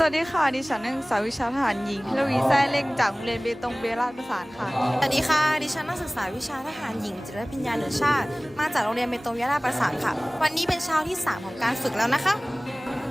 สวัสดีค่ะ ดิฉันนักศึกษาวิชาทหารหญิงพิรวีแซ่เล่งจากโรงเรียนเบตงเบราชประสานค่ะ สวัสดีค่ะ ดิฉันนักศึกษาวิชาทหารหญิงจิตรพิญญาเหนือชาติ มาจากโรงเรียนเบตงยะลาประสานค่ะ วันนี้เป็นเช้าที่ 3 ของการฝึกแล้วนะคะ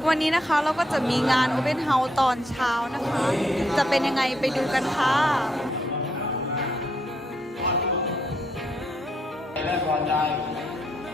วันนี้นะคะเราก็จะมีงาน Open House ตอนเช้านะคะ จะเป็นยังไงไปดูกันค่ะและพอใจ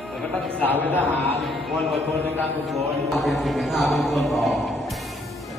แต่ก็ต้องศึกษาเป็นทหารควรอดทนในการฝึกฝนเป็นสิ่งเป็นข้าวเป็นต้นต่อแล้ว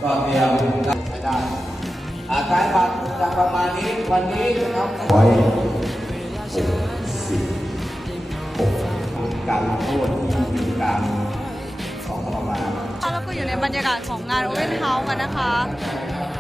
ก็เตรียมรับใช้ได้อาการบัตรจะประมาณนี้วันนี้นะครับไว้หกสิบหกการลงโทษที่มีการของประมาณเราก็อยู่ในบรรยากาศของงาน Open House กันนะคะ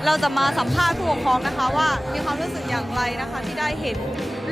เราจะมาสัมภาษณ์ผู้ปกครองนะคะว่ามีความรู้สึกอย่างไรนะคะ ที่ได้เห็น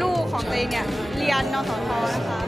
ลูกของตัวเองเนี่ยเรียนนสทนะคะ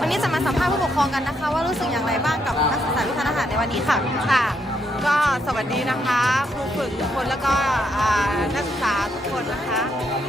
วันนี้จะมาสัมภาษณ์ผู้ปกครองกันนะคะ ว่ารู้สึกอย่างไรบ้างกับนักศึกษาวิชาทหารในวันนี้ค่ะค่ะ ก็สวัสดีนะคะครูฝึกทุกคนแล้วก็นักศึกษาทุกคนนะคะ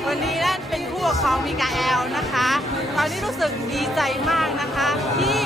วันนี้นั่นเป็นผู้ปกครองมีกาแอลนะคะ ตอนนี้รู้สึกดีใจมากนะคะ ที่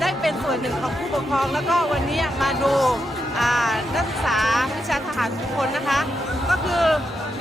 ได้เป็นส่วนหนึ่งของผู้ปกครอง แล้วก็วันนี้มาดูนักศึกษาวิชาทหารทุกคนนะคะ ก็คือ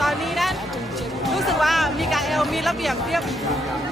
ตอนนี้นั่นรู้สึกว่ามีกาแอลมีระเบียบเรียบ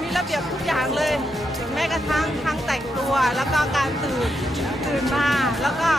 มีระเบียบทุกอย่างเลย แม้กระทั่งทั้งแต่งตัวแล้วก็การตื่นตื่นมาแล้วก็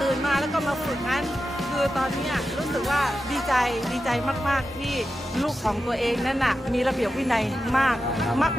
ตื่นมาแล้วก็มาฝึกนั้น คือตอนนี้รู้สึกว่าดีใจดีใจมาก ๆ ที่ลูกของตัวเองนั่นน่ะมีระเบียบวินัยมาก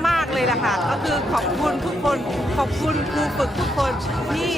มาก ๆ เลยนะคะก็คือขอบคุณทุกคนขอบคุณครูฝึกทุกคนที่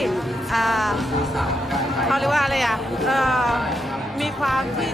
อ่าเขาเรียกว่าอะไรอะมีความที่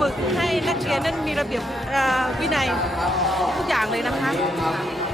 ฝึกให้นักเรียนนั้นมีระเบียบวินัยทุกอย่างเลยนะคะ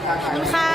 ขอบคุณค่ะ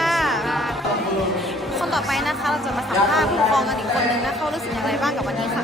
คนต่อไปนะคะเราจะมาสัมภาษณ์ผู้ปกครองกันอีกคนนึงนะเขารู้สึกอย่างไรบ้างกับวันนี้ค่ะ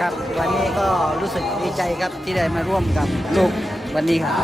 ครับวันนี้ก็รู้สึกดีใจครับที่ได้มาร่วมกับลูกวันนี้ครับ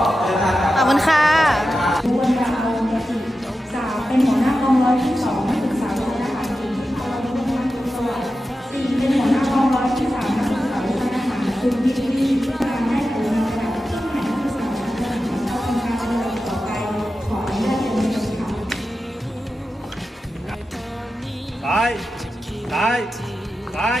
ซ้าย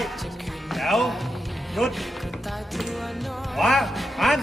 แถวหยุดขวาหัน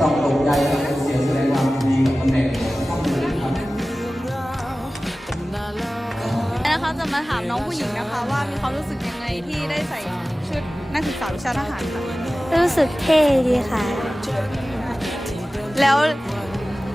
ต้องตกใจนะครับเสียงแสดงความดีกับตำแหน่งของท่านเลยครับนะคะจะมาถามน้องผู้หญิงนะคะว่ามีความรู้สึกยังไงที่ได้ใส่ชุดนักศึกษาวิชาทหารค่ะรู้สึกเท่ดีค่ะ แล้ว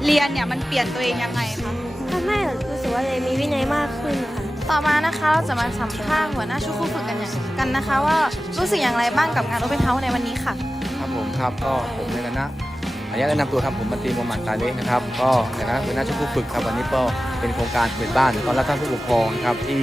เรียนเนี่ยมันเปลี่ยนตัวเองยังไงคะทำให้รู้สึกว่าเลยมีวินัยมากขึ้นค่ะต่อมานะคะเราจะมาสัมภาษณ์หัวหน้าชุดครูฝึกกันอย่างกันนะคะ ว่ารู้สึกอย่างไรบ้างกับงาน Open House ในวันนี้ค่ะ ครับผมครับก็ผมในฐานะข ออนุญาตแนะนำตัวครับผมบันตรีมหมันตาเล็กนะครับก็ในฐานะเป็นหน้าช่วยผู้ฝึกครับวันนี้ก็เป็นโครงการเปิดบ้านตอนรับท่านผู้ปกครองนะครับที่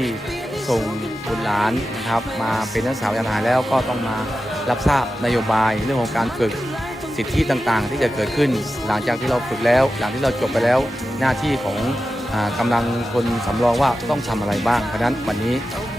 ส่งบุตรหลานนะครับ มาเป็นนักศึกษาวิทยาลัยแล้วก็ต้องมารับทราบนโยบายเรื่องของการฝึกสิทธิต่างๆ ที่จะเกิดขึ้น หลังจากที่เราฝึกแล้ว หลังที่เราจบไปแล้วหน้าที่ของอ่ากำลังคนสำรองว่าต้องทำอะไรบ้างเพราะนั้นวันนี้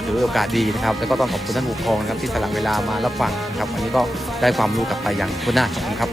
ถือโอกาสดีนะครับ แล้วก็ต้องขอบคุณท่านผู้ปกครองนะครับที่สละเวลามารับฟังนะครับวันนี้ก็ได้ความรู้กลับไปอย่างทุกหน้าขอบคุณครับ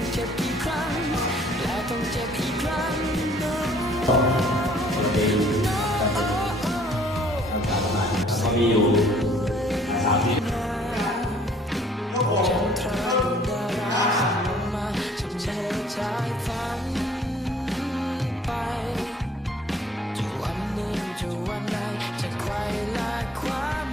Yeah.